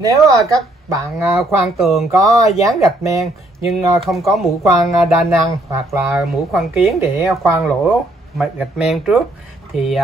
nếu à, các bạn à, khoan tường có dán gạch men nhưng à, không có mũi khoan đa năng hoặc là mũi khoan kiến để khoan lỗ mạch gạch men trước, thì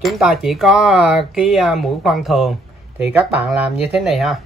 chúng ta chỉ có cái mũi khoan thường. Thì các bạn làm như thế này ha.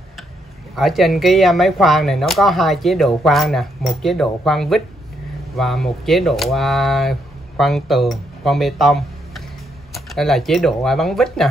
Ở trên cái máy khoan này nó có hai chế độ khoan nè, một chế độ khoan vít và một chế độ khoan tường, khoan bê tông. Đây là chế độ bắn vít nè.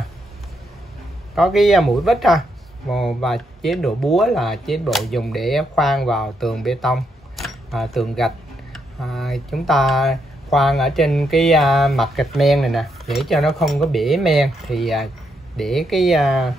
Có cái mũi vít ha. Và- chế độ búa là chế độ dùng để khoan vào tường bê tông à, tường gạch. À, chúng ta khoan ở trên cái à, mặt gạch men này nè để cho nó không có bể men. Thì à, để cái à,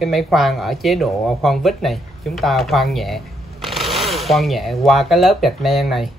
cái máy khoan ở chế độ khoan vít này chúng ta khoan nhẹ khoan nhẹ qua cái lớp gạch men này.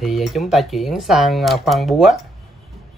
Thì chúng ta chuyển sang à, khoan búa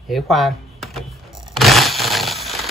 để khoan.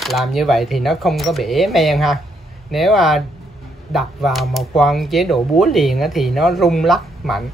Làm như vậy thì nó không có bể men ha nếu à, đặt vào một khoan chế độ búa liền á, thì nó rung lắc mạnh.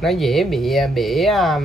Nó dễ bị à, bể à,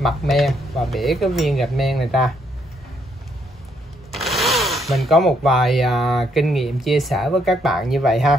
mặt men và bể cái viên gạch men này ra mình có một vài à, kinh nghiệm chia sẻ với các bạn như vậy ha.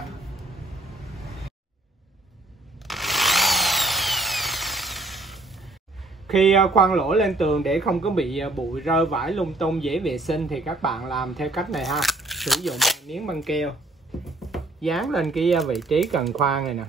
Khi à, khoan lỗ lên tường để không có bị à, bụi rơi vãi lung tung dễ vệ sinh thì các bạn làm theo cách này ha sử dụng miếng băng keo. Dán lên cái à, vị trí cần khoan này nè.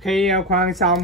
Khi à, khoan xong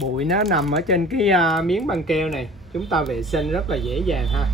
bụi nó nằm ở trên cái uh, miếng băng keo này. Chúng ta vệ sinh rất là dễ dàng ha.